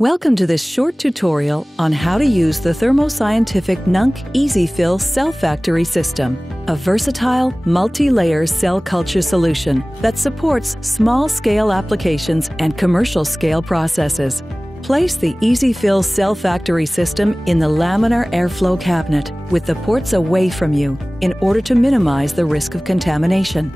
Welcome to this short tutorial on how to use the Thermo Scientific Nunc EasyFill Cell Factory System, a versatile, multi-layer cell culture solution that supports small-scale applications and commercial-scale processes. Place the EasyFill Cell Factory system in the laminar airflow cabinet with the ports away from you in order to minimize the risk of contamination.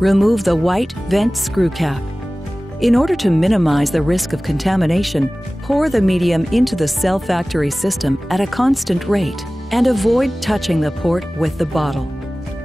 Remove the white vent screw cap in order to minimize the risk of contamination, pour the medium into the cell factory system at a constant rate and avoid touching the port with the bottle.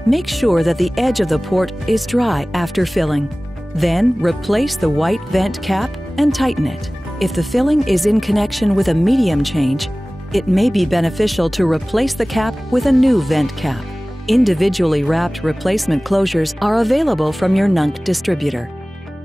Make sure that the edge of the port is dry after filling. Then replace the white vent cap and tighten it. If the filling is in connection with a medium change, it may be beneficial to replace the cap with a new vent cap. Individually wrapped replacement closures are available from your Nunc distributor.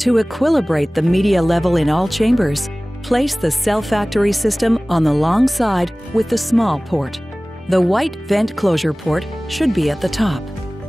To equilibrate the media level in all chambers, place the cell factory system on the long side with the small port. The white vent closure port should be at the top.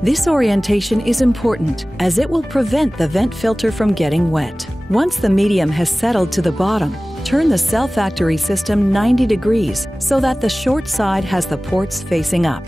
This orientation is important as it will prevent the vent filter from getting wet. Once the medium has settled to the bottom, turn the cell factory system 90 degrees so that the short side has the ports facing up.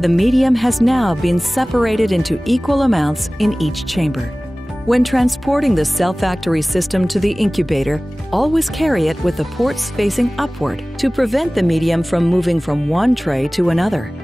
The medium has now been separated into equal amounts in each chamber. When transporting the cell factory system to the incubator, always carry it with the ports facing upward to prevent the medium from moving from one tray to another.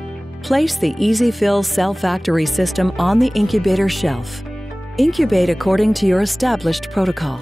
Place the EasyFill cell factory system on the incubator shelf. Incubate according to your established protocol.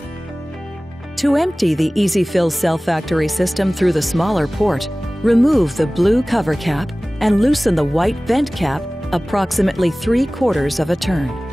To empty the EasyFill cell factory system through the smaller port, remove the blue cover cap and loosen the white vent cap approximately three quarters of a turn.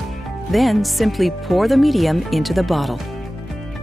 Then simply pour the medium into the bottle.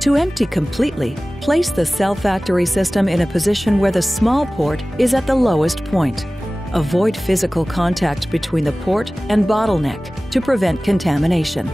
To empty completely, place the cell factory system in a position where the small port is at the lowest point. Avoid physical contact between the port and bottleneck to prevent contamination.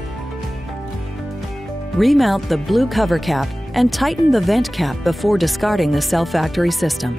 Remount the blue cover cap and tighten the vent cap before discarding the cell factory system.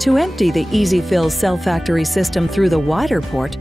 To empty the EasyFill cell factory system through the wider port,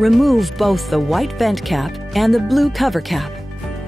remove both the white vent cap and the blue cover cap.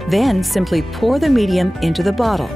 Then simply pour the medium into the bottle.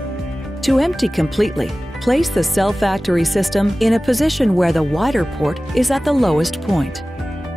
To empty completely, place the cell factory system in a position where the wider port is at the lowest point.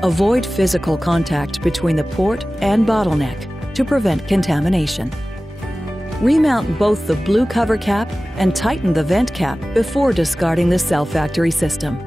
Avoid physical contact between the port and bottleneck to prevent contamination. Remount both the blue cover cap and tighten the vent cap before discarding the cell factory system.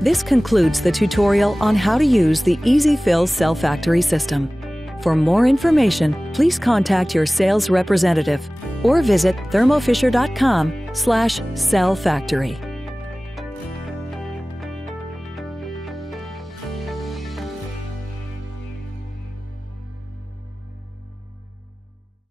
This concludes the tutorial on how to use the EasyFill Cell Factory system. For more information, please contact your sales representative or visit thermofisher.com slash cell factory.